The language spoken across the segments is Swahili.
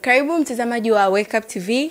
Karibu mtazamaji wa Wake Up TV.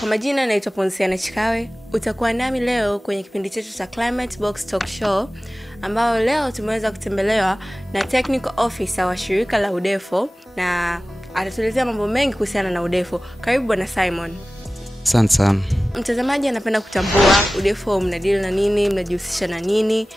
Kwa majina naitwa Ponsiana Chikawe. Utakuwa nami leo kwenye kipindi chetu cha Climate Box Talk Show ambao leo tumeweza kutembelewa na technical officer wa shirika la UDEFO na atatuelezea mambo mengi kuhusiana na UDEFO. Karibu bwana Simon. Asante sana. Mtazamaji anapenda kutambua UDEFO mnadili na nini, mnajihusisha na nini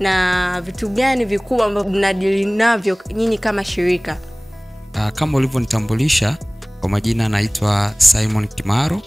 na vitu gani vikubwa ambavyo mnadili navyo nyinyi kama shirika. Uh, kama ulivyonitambulisha kwa majina anaitwa Simon Kimaro.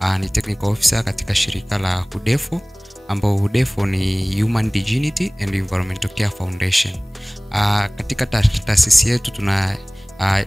Uh, ni technical officer katika shirika la HUDEFO ambao HUDEFO ni Human Dignity and Environmental Care Foundation. Uh, katika taasisi yetu tuna uh,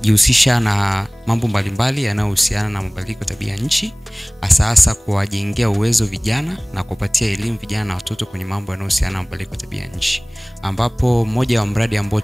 jihusisha na mambo mbalimbali yanayohusiana na mabadiliko tabia nchi, hasa hasa kuwajengea uwezo vijana na kuwapatia elimu vijana na watoto kwenye mambo yanayohusiana na mabadiliko tabia nchi, ambapo mmoja wa mradi ambao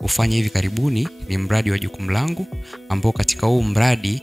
tumeufanya hivi karibuni ni mradi wa jukumu langu, ambao katika huu mradi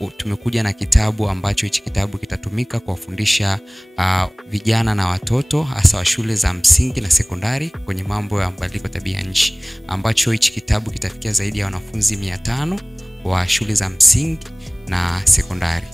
uh, tumekuja na kitabu ambacho hichi kitabu kitatumika kuwafundisha uh, vijana na watoto hasa wa shule za msingi na sekondari kwenye mambo ya mabadiliko tabia nchi, ambacho hichi kitabu kitafikia zaidi ya wanafunzi 500 wa shule za msingi na sekondari.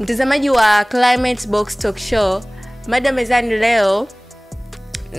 Mtazamaji wa Climate Box Talk Show, mada mezani leo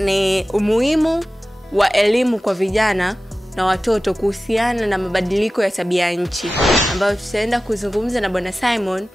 ni umuhimu wa elimu kwa vijana na watoto kuhusiana na mabadiliko ya tabia nchi, ambayo tutaenda kuzungumza na bwana Simon.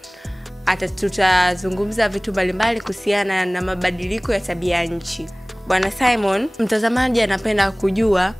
Tutazungumza vitu mbalimbali kuhusiana na mabadiliko ya tabia nchi. Bwana Simon, mtazamaji anapenda kujua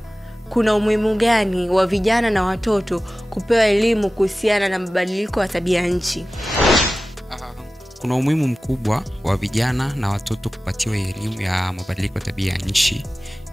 kuna umuhimu gani wa vijana na watoto kupewa elimu kuhusiana na mabadiliko ya tabia nchi? Kuna umuhimu mkubwa wa vijana na watoto kupatiwa elimu ya mabadiliko ya tabia ya nchi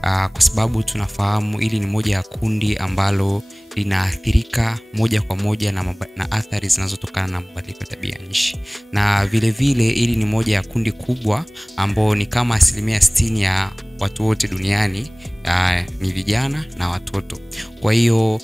uh, kwa sababu tunafahamu hili ni moja ya kundi ambalo linaathirika moja kwa moja na, na athari zinazotokana na mabadiliko ya tabia ya nchi, na vile vile hili ni moja ya kundi kubwa ambao ni kama asilimia 60 ya watu wote duniani uh, ni vijana na watoto. Kwa hiyo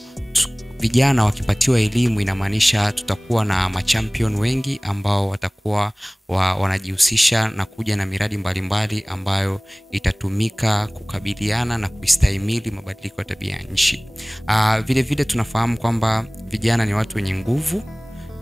vijana wakipatiwa elimu inamaanisha tutakuwa na machampion wengi ambao watakuwa wa, wanajihusisha na kuja na miradi mbalimbali mbali ambayo itatumika kukabiliana na kuistahimili mabadiliko ya tabia ya nchi. Uh, vile vile tunafahamu kwamba vijana ni watu wenye nguvu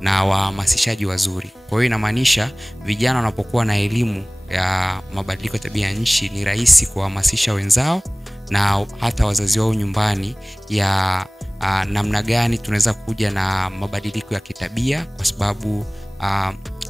na wahamasishaji wazuri. Kwa hiyo inamaanisha vijana wanapokuwa na elimu ya mabadiliko ya tabia ya nchi ni rahisi kuwahamasisha wenzao na hata wazazi wao nyumbani ya uh, namna gani tunaweza kuja na mabadiliko ya kitabia kwa sababu uh,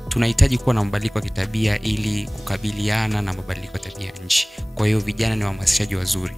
tunahitaji kuwa na mabadiliko ya kitabia ili kukabiliana na mabadiliko ya tabia ya nchi. Kwa hiyo vijana ni wahamasishaji wazuri.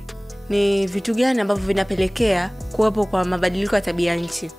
Ni vitu gani ambavyo vinapelekea kuwepo kwa mabadiliko ya tabia nchi?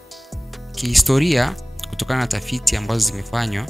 Kihistoria, kutokana na tafiti ambazo zimefanywa,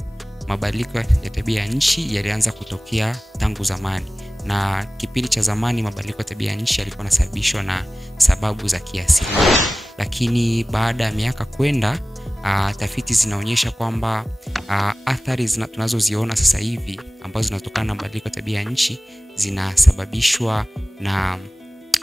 mabadiliko ya tabia ya nchi yalianza kutokea tangu zamani na kipindi cha zamani mabadiliko ya tabia ya nchi yalikuwa yanasababishwa na sababu za kiasilia, lakini baada ya miaka kwenda, uh, tafiti zinaonyesha kwamba uh, athari zina, tunazoziona sasa hivi ambazo zinatokana na mabadiliko ya tabia ya nchi zinasababishwa na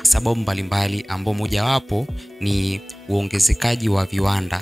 sababu mbalimbali, ambao mojawapo ni uongezekaji wa viwanda.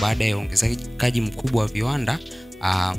Baada ya uongezekaji mkubwa wa viwanda uh,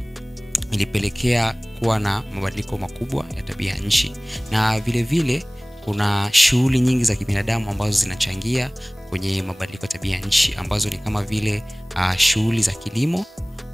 ilipelekea kuwa na mabadiliko makubwa ya tabia ya nchi, na vile vile kuna shughuli nyingi za kibinadamu ambazo zinachangia kwenye mabadiliko ya tabia nchi ambazo ni kama vile uh, shughuli za kilimo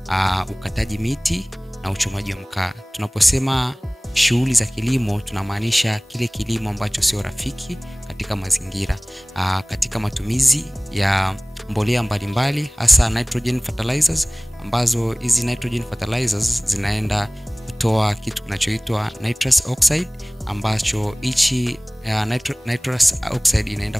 uh, ukataji miti na uchomaji wa mkaa. Tunaposema shughuli za kilimo tunamaanisha kile kilimo ambacho sio rafiki katika mazingira uh, katika matumizi ya mbolea mbalimbali hasa nitrogen fertilizers, ambazo hizi nitrogen fertilizers zinaenda kutoa kitu kinachoitwa nitrous oxide ambacho hichi uh, nitro, nitrous oxide inaenda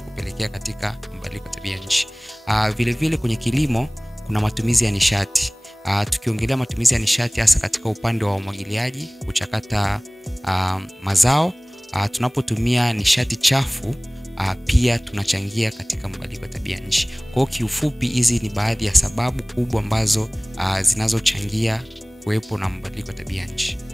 kupelekea katika mabadiliko tabia nchi. Vilevile vile vile kwenye kilimo kuna matumizi ya nishati. Uh, tukiongelea matumizi ya nishati hasa katika upande wa umwagiliaji, kuchakata uh, mazao uh, tunapotumia nishati chafu uh, pia tunachangia katika mabadiliko ya tabia nchi. Kwa hiyo kiufupi, hizi ni baadhi ya sababu kubwa ambazo uh, zinazochangia kuwepo na mabadiliko ya tabia nchi.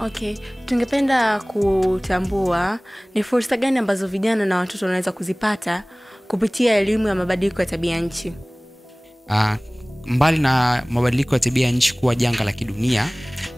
Okay, tungependa kutambua ni fursa gani ambazo vijana na watoto wanaweza kuzipata kupitia elimu ya mabadiliko ya tabia nchi. Uh, mbali na mabadiliko ya tabia nchi kuwa janga la kidunia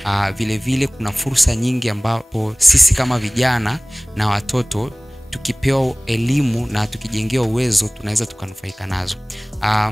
uh, vile vile kuna fursa nyingi ambapo sisi kama vijana na watoto tukipewa elimu na tukijengewa uwezo tunaweza tukanufaika nazo. Uh,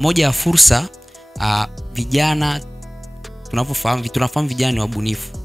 moja ya fursa uh, vijana tunavyofahamu tunafahamu vijana ni wabunifu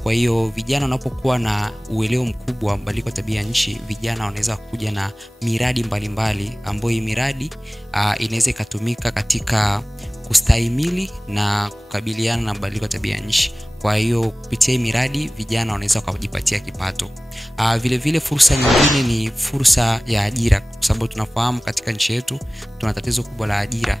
kwa hiyo vijana wanapokuwa na uelewa mkubwa wa mabadiliko ya tabia nchi vijana wanaweza kuja na miradi mbalimbali ambayo hii miradi uh, inaweza ikatumika katika kustahimili na kukabiliana na mabadiliko ya tabia nchi. Kwa hiyo kupitia hii miradi vijana wanaweza wakajipatia kipato. Uh, vile vile fursa nyingine ni fursa ya ajira kwa sababu tunafahamu katika nchi yetu tuna tatizo kubwa la ajira.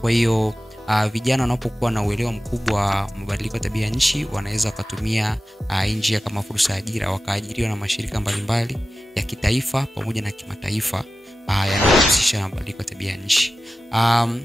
Kwa hiyo uh, vijana wanapokuwa na uelewa mkubwa wa mabadiliko ya tabia nchi wanaweza wakatumia uh, njia kama fursa ya ajira wakaajiriwa na mashirika mbalimbali mbali, ya kitaifa pamoja na kimataifa uh, yanayohusisha na mabadiliko ya tabia nchi. Um,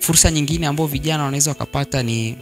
fursa nyingine ambayo vijana wanaweza wakapata ni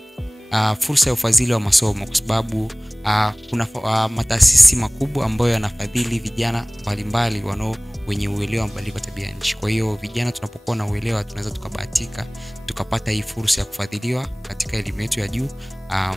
uh, fursa ya ufadhili wa masomo kwa sababu uh, kuna uh, mataasisi makubwa ambayo yanafadhili vijana mbalimbali wanao wenye uelewa wa mabadiliko ya tabia nchi kwa hiyo vijana tunapokuwa na uelewa tunaweza tukabahatika tukapata hii fursa ya kufadhiliwa katika elimu yetu ya juu uh,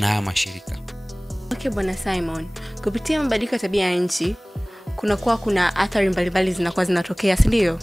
na haya mashirika okay bwana simon kupitia mabadiliko ya tabia ya nchi kunakuwa kuna athari mbalimbali zinakuwa zinatokea sindio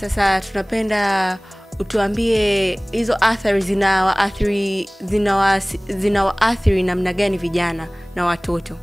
sasa tunapenda utuambie hizo athari zinawaathiri zinawaathiri zina namna gani vijana na watoto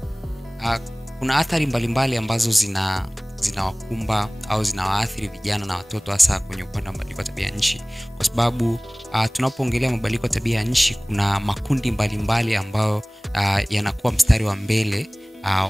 uh, kuna athari mbalimbali mbali ambazo zina zinawakumba au zinawaathiri vijana na watoto hasa kwenye upande wa mabadiliko ya tabia nchi. Kwa sababu uh, tunapoongelea mabadiliko ya tabia ya nchi kuna makundi mbalimbali mbali ambayo uh, yanakuwa mstari wa mbele uh,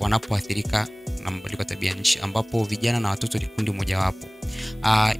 wanapoathirika na mabadiliko ya tabia nchi ambapo vijana na watoto ni kundi mojawapo.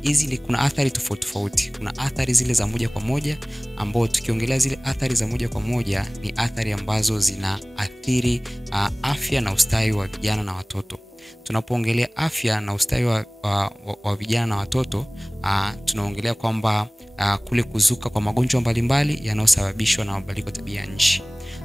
Hizi uh, kuna athari tofauti tofauti. Kuna athari zile za moja kwa moja ambao tukiongelea zile athari za moja kwa moja ni athari ambazo zinaathiri uh, afya na ustawi wa vijana na watoto. Tunapoongelea afya na ustawi wa, wa, wa, wa vijana na watoto uh, tunaongelea kwamba uh, kule kuzuka kwa magonjwa mbalimbali yanayosababishwa na mabadiliko tabia ya nchi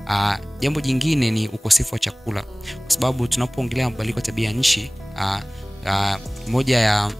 uh, jambo jingine ni ukosefu wa chakula. Kwa sababu tunapoongelea mabadiliko ya tabia nchi uh, uh, moja ya,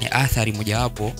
ya athari mojawapo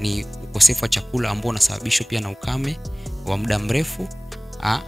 ni ukosefu wa chakula ambao unasababishwa pia na ukame wa muda mrefu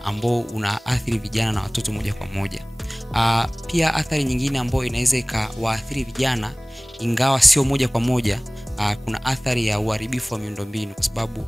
ambao unaathiri vijana na watoto moja kwa moja. Uh, pia athari nyingine ambayo inaweza ikawaathiri vijana ingawa sio moja kwa moja uh, kuna athari ya uharibifu wa miundombinu kwa sababu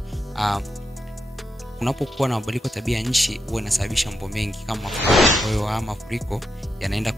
kunapokuwa na mabadiliko ya tabia ya nchi huwa inasababisha mambo mengi kama mafuriko kwa hiyo haya mafuriko yanaenda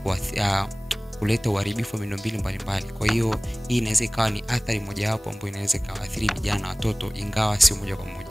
kuleta uharibifu wa miundombinu mbalimbali. Kwa hiyo hii inaweza ikawa ni athari mojawapo ambayo inaweza ikawaathiri vijana na watoto ingawa sio moja kwa moja.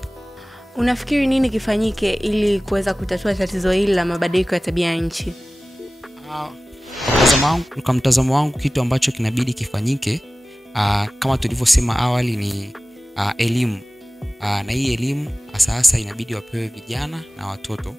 Unafikiri nini kifanyike ili kuweza kutatua tatizo hili la mabadiliko ya tabia ya nchi? Uh, kwa mtazamo wangu kitu ambacho kinabidi kifanyike uh, kama tulivyosema awali ni uh, elimu uh, na hii elimu hasa hasa inabidi wapewe vijana na watoto.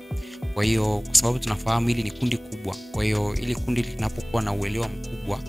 Kwa hiyo kwa sababu tunafahamu hili ni kundi kubwa kwa hiyo ili kundi linapokuwa na uelewa mkubwa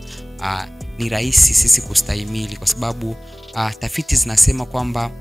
aa, ni rahisi sisi kustahimili kwa sababu aa, tafiti zinasema kwamba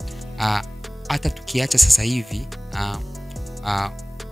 hata tukiacha sasa hivi aa, aa,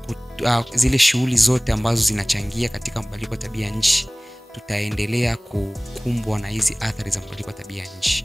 kut, aa, zile shughuli zote ambazo zinachangia katika mabadiliko ya tabia nchi tutaendelea kukumbwa na hizi athari za mabadiliko ya tabia nchi.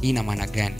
Hii ina maana gani?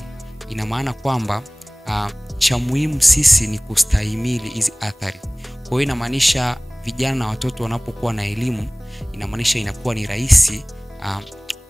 Ina maana kwamba uh, cha muhimu sisi ni kustahimili hizi athari. Kwa hiyo inamaanisha vijana na watoto wanapokuwa na elimu inamaanisha inakuwa ni rahisi uh,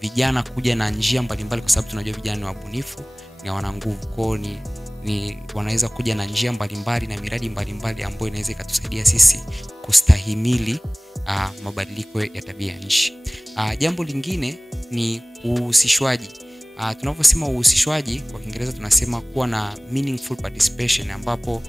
vijana kuja na njia mbalimbali kwa sababu tunajua vijana ni wabunifu na wana nguvu. Kwao ni, ni wanaweza kuja na njia mbalimbali na miradi mbalimbali ambayo inaweza ikatusaidia sisi kustahimili uh, mabadiliko ya tabia ya nchi. Uh, jambo lingine ni uhusishwaji uh, tunavyosema uhusishwaji kwa kiingereza tunasema kuwa na meaningful participation ambapo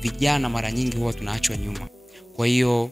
vijana mara nyingi huwa tunaachwa nyuma. Kwa hiyo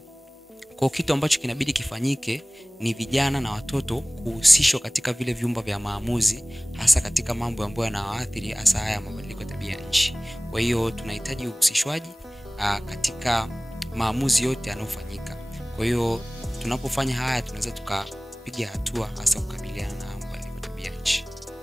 kwa kitu ambacho kinabidi kifanyike ni vijana na watoto kuhusishwa katika vile vyumba vya maamuzi hasa katika mambo ambayo yanawaathiri hasa haya mabadiliko ya tabia nchi. Kwa hiyo tunahitaji uhusishwaji uh, katika maamuzi yote yanayofanyika. Kwa hiyo tunapofanya haya tunaweza tukapiga hatua hasa kukabiliana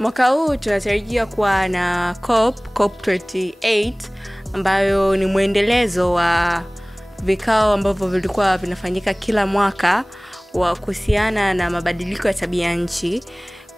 mwaka huu tunatarajia kuwa na cop cop 28 ambayo ni mwendelezo wa vikao ambavyo vilikuwa vinafanyika kila mwaka wa kuhusiana na mabadiliko ya tabia nchi.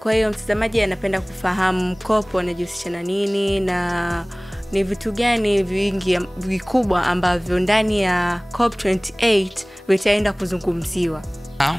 Kwa hiyo mtazamaji anapenda kufahamu cop wanajihusisha na nini na ni vitu gani vingi vikubwa ambavyo ndani ya cop 28 vitaenda kuzungumziwa.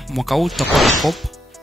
Mwaka huu tutakuwa na cop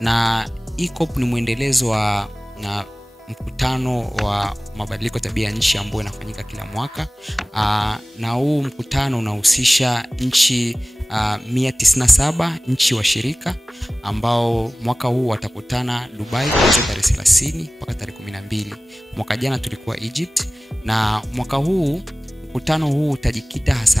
na hii cop ni mwendelezo wa na mkutano wa mabadiliko tabia ya nchi ambao inafanyika kila mwaka. Uh, na huu mkutano unahusisha nchi uh, 197 nchi washirika ambao mwaka huu watakutana dubai kuanzia tarehe 30 mpaka tarehe 12 mwaka jana tulikuwa egypt na mwaka huu mkutano huu utajikita hasa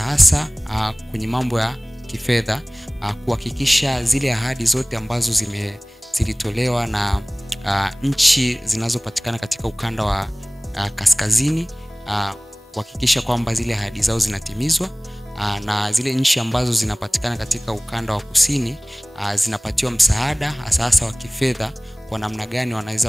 hasa uh, kwenye mambo ya kifedha uh, kuhakikisha zile ahadi zote ambazo zime zilitolewa na uh, nchi zinazopatikana katika ukanda wa uh, kaskazini uh, kuhakikisha kwamba zile ahadi zao zinatimizwa uh, na zile nchi ambazo zinapatikana katika ukanda wa kusini uh, zinapatiwa msaada hasa hasa wa kifedha kwa namna gani wanaweza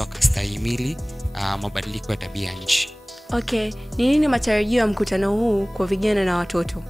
wakastahimili uh, mabadiliko ya tabia ya nchi. Okay ni nini matarajio ya mkutano huu kwa vijana na watoto?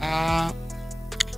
Uh,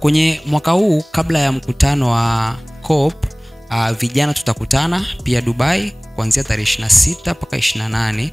kwenye mwaka huu kabla ya mkutano wa COP uh, vijana tutakutana pia Dubai kuanzia tarehe 26 mpaka 28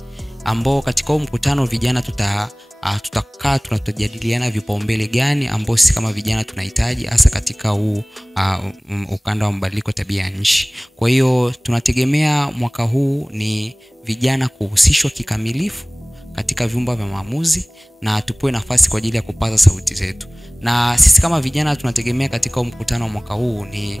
ambao katika huu mkutano vijana tuta uh, tutakaa tunatojadiliana vipaumbele gani ambao sisi kama vijana tunahitaji hasa katika huu uh, ukanda wa mabadiliko tabia ya nchi. Kwa hiyo tunategemea mwaka huu ni vijana kuhusishwa kikamilifu katika vyumba vya maamuzi na tupewe nafasi kwa ajili ya kupaza sauti zetu. Na sisi kama vijana tunategemea katika mkutano wa mwaka huu ni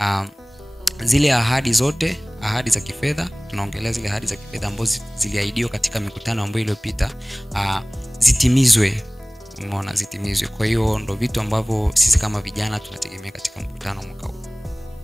uh, zile ahadi zote ahadi za kifedha tunaongelea zile ahadi za kifedha ambazo ziliahidiwa katika mikutano ambayo iliyopita uh, zitimizwe. Umeona zitimizwe. Kwa hiyo ndo vitu ambavyo sisi kama vijana tunategemea katika mkutano mwaka huu.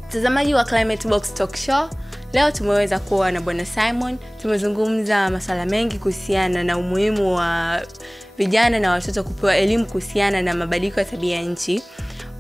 Mtazamaji wa climate box talk show leo tumeweza kuwa na bwana simon. Tumezungumza masuala mengi kuhusiana na umuhimu wa vijana na watoto kupewa elimu kuhusiana na mabadiliko ya tabia ya nchi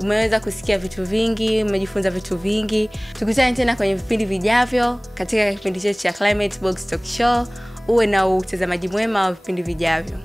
umeweza kusikia vitu vingi umejifunza vitu vingi. Tukutane tena kwenye vipindi vijavyo katika kipindi chetu cha climate box talk show. Uwe na utazamaji mwema wa vipindi vijavyo